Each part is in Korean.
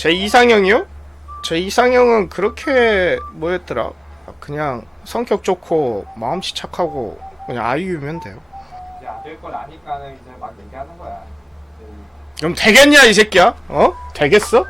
제 이상형이요? 제 이상형은 그렇게 뭐였더라? 그냥 성격 좋고 마음씨 착하고 그냥 아이유면 돼요. 이제 안 될 걸 아니까는 이제 막 얘기하는 거야. 그럼 되겠냐 이 새끼야? 어? 되겠어?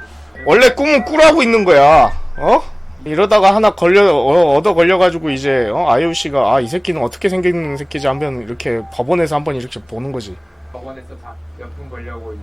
원래 꿈은 꾸라고 있는 거야. 어? 이러다가 하나 걸려 어, 얻어 걸려가지고 이제 어? 아이유 씨가 아 이 새끼는 어떻게 생긴 새끼지 한번 이렇게 법원에서 한번 이렇게 보는 거지. 법원에서 다 몇분 걸려고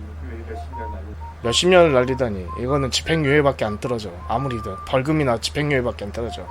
몇십 년 날리. 몇십 년을 날리다니 이거는 집행유예밖에 안 떨어져 아무리든 벌금이나 집행유예밖에 안 떨어져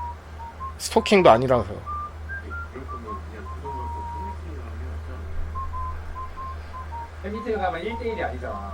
스토킹도 아니라서 그럴 거면 그냥 그 정도로 소개팅을 하면 팬미팅 가면 1대1이 아니잖아.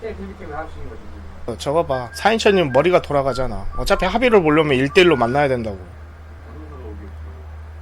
1대1 팬미팅을 할수 있는 거지. 지금. 어, 저거 봐 사인천님 머리가 돌아가잖아 어차피 합의를 보려면 1대1로 만나야 된다고.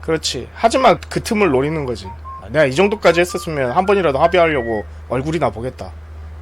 그렇지 하지만 그 틈을 노리는 거지 내가 이 정도까지 했었으면 한 번이라도 합의하려고 얼굴이나 보겠다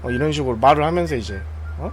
어, 이런 식으로 말을 하면서 이제 어?